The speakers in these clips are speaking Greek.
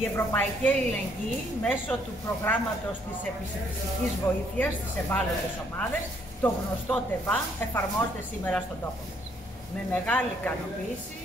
Η Ευρωπαϊκή Ελληνική μέσω του προγράμματος της επιστημιστικής βοήθειας στις ευάλωτες ομάδες, το γνωστό ΤΕΒΑ, εφαρμόζεται σήμερα στον τόπο μας. Με μεγάλη ικανοποίηση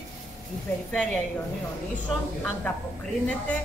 η Περιφέρεια Ιωνίων Ίσων ανταποκρίνεται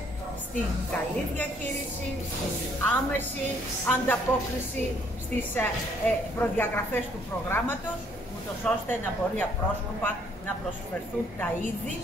στην καλή διαχείριση, στην άμεση ανταπόκριση στις ε, ε, προδιαγραφές του προγράμματος, ούτως ώστε να μπορεί απρόσκοπα να προσφερθούν τα είδη,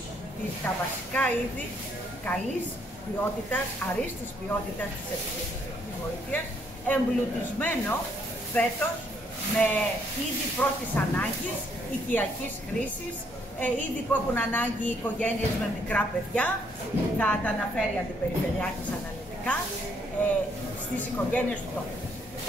τα βασικά είδη καλής ποιότητας, αρίστης ποιότητας της επιστημονικής βοήθειας, εμπλουτισμένο φέτος με είδη πρώτης ανάγκης, οικιακής χρήσης, ε, είδη που έχουν ανάγκη οι οικογένειες με μικρά παιδιά, θα τα αναφέρει αντιπεριφερειάρχης αναλυτικά, ε, στις οικογένειες του τόπου.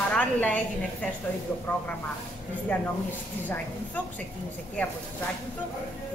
Παράλληλα έγινε χθες το ίδιο πρόγραμμα της διανομής της Ζάκυνθο, ξεκίνησε και από τη Ζάκυνθο,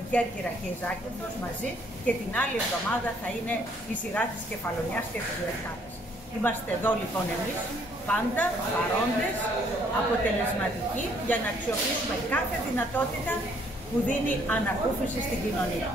η Κέρκυρα και η Ζάκυνθος μαζί και την άλλη εβδομάδα θα είναι η σειρά της Κεφαλονιάς και της Λευκάδα. Είμαστε εδώ λοιπόν εμείς πάντα παρόντες, αποτελεσματικοί για να αξιοποιήσουμε κάθε δυνατότητα που δίνει ανακούφιση στην κοινωνία.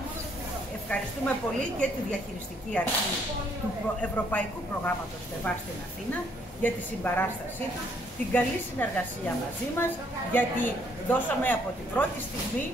Ευχαριστούμε πολύ και τη διαχειριστική αρχή του Ευρωπαϊκού Προγράμματος ΤΕΒΑ στην Αθήνα για τη συμπαράστασή τους, την καλή συνεργασία μαζί μας, γιατί δώσαμε από την πρώτη στιγμή,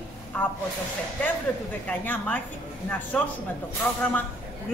από το Σεπτέμβριο του 19 μάχη, να σώσουμε το πρόγραμμα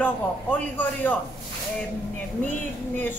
λόγω ολιγοριών, ε, μη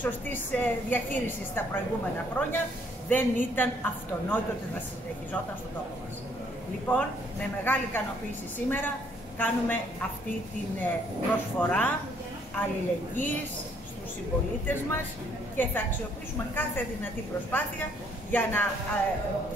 σωστής ε, διαχείρισης τα προηγούμενα χρόνια, δεν ήταν αυτονόητο ότι θα συνεχιζόταν στον τόπο μας. Λοιπόν, με μεγάλη ικανοποίηση σήμερα κάνουμε αυτή την ε, προσφορά αλληλεγγύης στους συμπολίτες μας και θα αξιοποιήσουμε κάθε δυνατή προσπάθεια για να ε,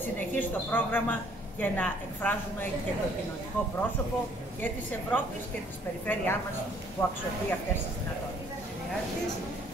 συνεχίσει το πρόγραμμα και να εκφράζουμε και το κοινωνικό πρόσωπο και της Ευρώπης και της περιφέρειά μας που αξιοποιεί αυτές τις δυνατότητες.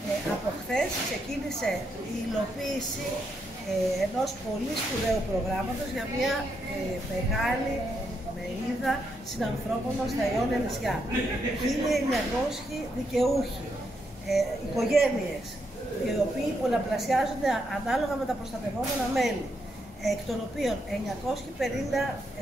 Ε, από χθες ξεκίνησε η υλοποίηση ε, ενός πολύ σπουδαίου προγράμματος για μια ε, μεγάλη μερίδα συνανθρώπων στα Ιόνια νησιά. Είναι 900 δικαιούχοι, ε, οικογένειες, οι οποίοι πολλαπλασιάζονται ανάλογα με τα προστατευόμενα μέλη εκ των οποίων 950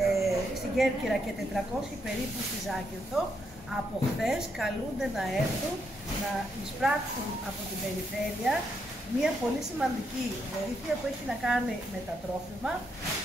ε, στην Κέρκυρα και 400 περίπου στη Ζάκυνθο από χθες καλούνται να έρθουν να εισπράξουν από την περιφέρεια μια πολύ σημαντική βοήθεια που έχει να κάνει με τα τρόφιμα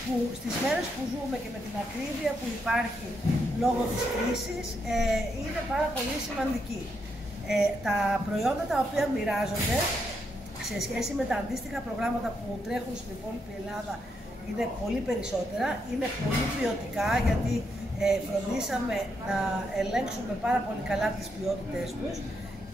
που στις μέρες που ζούμε και με την ακρίβεια που υπάρχει λόγω της κρίσης ε, είναι πάρα πολύ σημαντική. Ε, τα προϊόντα τα οποία μοιράζονται σε σχέση με τα αντίστοιχα προγράμματα που τρέχουν στην υπόλοιπη Ελλάδα είναι πολύ περισσότερα, είναι πολύ ποιοτικά γιατί ε, φροντίσαμε να ελέγξουμε πάρα πολύ καλά τις ποιότητες τους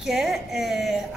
και ε,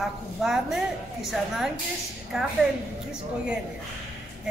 ακουμπάνε τις ανάγκες κάθε ελληνικής οικογένειας.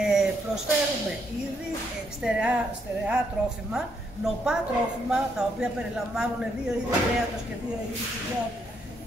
Ε, προσφέρουμε ήδη ε, στερεά, στερεά τρόφιμα, νοπά τρόφιμα, τα οποία περιλαμβάνουν δύο είδη κρέατος και δύο είδη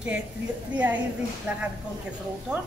και τρία είδη λαχανικών και φρούτων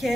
και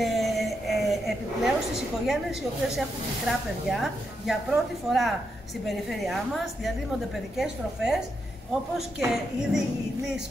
ε, επιπλέον στις οικογένειες οι οποίες έχουν μικρά παιδιά για πρώτη φορά στην περιφέρειά μας διαδίδονται παιδικές τροφές όπως και είδη υγιεινής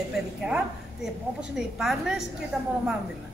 ε, παιδικά όπως είναι οι πάνες και τα μορομάμιλα.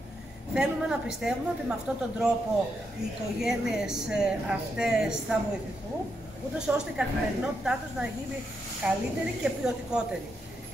Θέλουμε να πιστεύουμε ότι με αυτόν τον τρόπο οι οικογένειες ε, αυτές θα βοηθηθούν ούτως ώστε η καθημερινότητά τους να γίνει καλύτερη και ποιοτικότερη.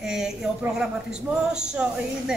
Ε, ο προγραμματισμός είναι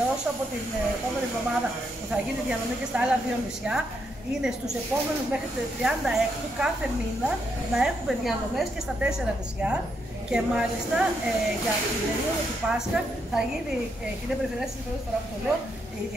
έως από την επόμενη εβδομάδα που θα γίνει διανομή και στα άλλα δύο νησιά είναι στους επόμενους μέχρι το 36 κάθε μήνα να έχουμε διανομές και στα τέσσερα νησιά και μάλιστα ε, για την περίοδο του Πάσχα θα γίνει, ε, κυρία Περιφερειάρχη, την πρώτη φορά που το λέω,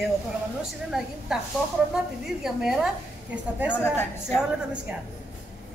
ε, ο προγραμματισμός είναι να γίνει ταυτόχρονα την ίδια μέρα και στα τέσσερα, σε όλα τα νησιά.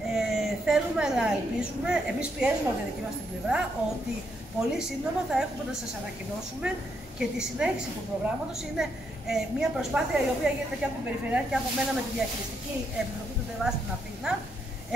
Ε, θέλουμε να ελπίσουμε, εμείς πιέζουμε από τη δική μας την πλευρά, ότι πολύ σύντομα θα έχουμε να σας ανακοινώσουμε και τη συνέχιση του προγράμματος. Είναι ε, μια προσπάθεια η οποία γίνεται και από την Περιφερειακή και από μένα με τη διαχειριστική επιτροπή του ΔΕΒΑ στην Αθήνα.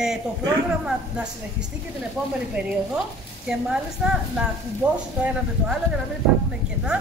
Ε, το πρόγραμμα να συνεχιστεί και την επόμενη περίοδο και μάλιστα να κουμπώσει το ένα με το άλλο για να μην υπάρχουν κενά,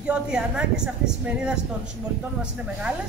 διότι οι ανάγκες αυτής της μερίδας των συμπολιτών μας είναι μεγάλες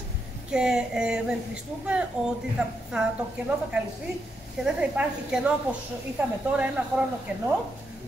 και ε, ευελπιστούμε ότι θα, θα, το κενό θα καλυφθεί και δεν θα υπάρχει κενό όπως είχαμε τώρα, ένα χρόνο κενό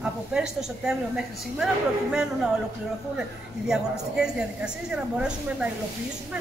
από πέρσι το Σεπτέμβριο μέχρι σήμερα, προκειμένου να ολοκληρωθούν οι διαγωνιστικές διαδικασίες για να μπορέσουμε να υλοποιήσουμε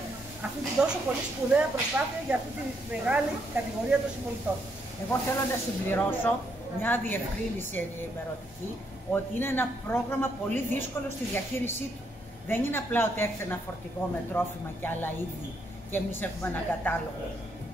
αυτή την τόσο πολύ σπουδαία προσπάθεια για αυτή τη μεγάλη κατηγορία των συμπολιτών. Εγώ θέλω να συμπληρώσω μια διευκρίνηση ενημερωτική ότι είναι ένα πρόγραμμα πολύ δύσκολο στη διαχείρισή του. Δεν είναι απλά ότι έχετε ένα φορτηγό με τρόφιμα και άλλα είδη και εμείς έχουμε ένα κατάλογο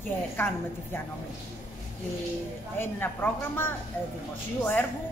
και κάνουμε τη διανομή. Είναι ένα πρόγραμμα ε, δημοσίου έργου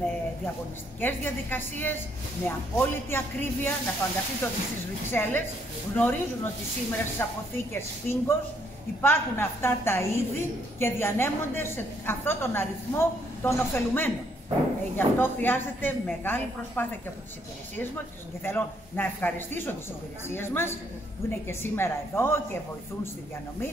με διαγωνιστικές διαδικασίες, με απόλυτη ακρίβεια. Να φανταστείτε ότι στις Βρυξέλλες γνωρίζουν ότι σήμερα στις αποθήκες Πίγκος υπάρχουν αυτά τα είδη και διανέμονται σε αυτόν τον αριθμό των ωφελουμένων. Ε, γι' αυτό χρειάζεται μεγάλη προσπάθεια και από τις υπηρεσίες μας και θέλω να ευχαριστήσω τις υπηρεσίες μας που είναι και σήμερα εδώ και βοηθούν στη διανομή,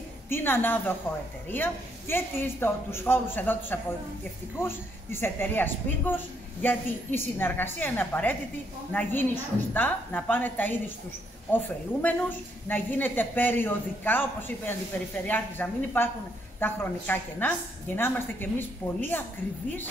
την ανάδοχο εταιρεία και τις, το, τους χώρους εδώ τους αποθηκευτικούς της εταιρείας Πίγκος γιατί η συνεργασία είναι απαραίτητη να γίνει σωστά, να πάνε τα είδη στους ωφελούμενους, να γίνεται περιοδικά, όπως είπε η Αντιπεριφερειάρχης, να μην υπάρχουν τα χρονικά κενά και να είμαστε κι εμείς πολύ ακριβείς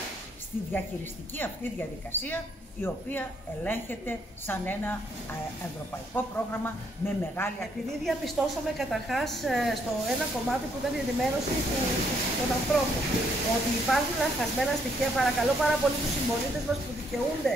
στη διαχειριστική αυτή διαδικασία η οποία ελέγχεται σαν ένα ε, ευρωπαϊκό πρόγραμμα με μεγάλη Επειδή διαπιστώσαμε καταρχάς ε, στο ένα κομμάτι που ήταν η ενημέρωση του, των ανθρώπων ότι υπάρχουν λανθασμένα στοιχεία, παρακαλώ πάρα πολύ τους συμπολίτες μας που δικαιούνται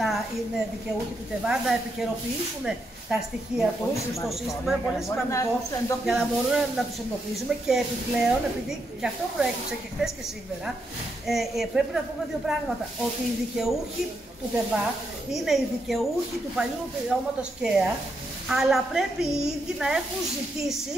να είναι δικαιούχοι του ΤΕΒΑ, να επικαιροποιήσουν τα στοιχεία τους στο σύστημα. Είναι πολύ σημαντικό για να μπορούμε να τους εντοπίζουμε και επιπλέον, επειδή και αυτό προέκυψε και χθες και σήμερα, ε, ε, πρέπει να πούμε δύο πράγματα. Ότι οι δικαιούχοι του ΤΕΒΑ είναι οι δικαιούχοι του παλιού πυρώματο ΚΕΑ, αλλά πρέπει οι ίδιοι να έχουν ζητήσει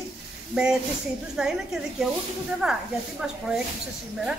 με αίτησή τους να είναι και δικαιούχοι του ΤΕΒΑ. Γιατί μας προέκυψε σήμερα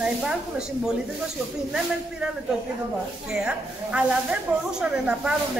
να υπάρχουν συμπολίτες μας οι οποίοι ναι, μεν πήραν το επίδομα ΚΕΑ, αλλά δεν μπορούσαν να πάρουν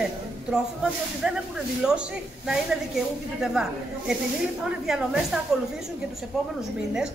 τρόφιμα διότι δεν έχουν δηλώσει να είναι δικαιούχοι του ΤΕΒΑ. Επειδή λοιπόν οι διανομές θα ακολουθήσουν και τους επόμενους μήνες,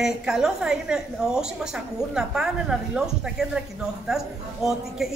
ε, καλό θα είναι όσοι μας ακούν να πάνε να δηλώσουν στα κέντρα κοινότητας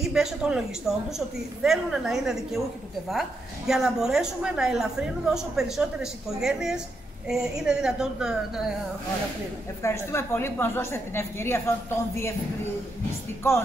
ή μέσω των λογιστών τους ότι θέλουν να είναι δικαιούχοι του ΤΕΒΑ για να μπορέσουμε να ελαφρύνουμε όσο περισσότερες οικογένειες ε, είναι δυνατόν να, να, Ευχαριστούμε πολύ που μας δώσετε την ευκαιρία αυτών των διευκρινιστικών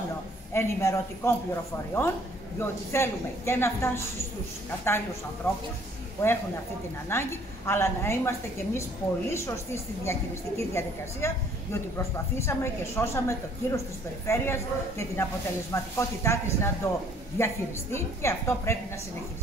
ενημερωτικών πληροφοριών, διότι θέλουμε και να φτάσει στους κατάλληλους ανθρώπους που έχουν αυτή την ανάγκη, αλλά να είμαστε κι εμείς πολύ σωστοί στη διαχειριστική διαδικασία, διότι προσπαθήσαμε και σώσαμε το κύρος της περιφέρειας και την αποτελεσματικότητά της να το διαχειριστεί και αυτό πρέπει να συνεχίσει.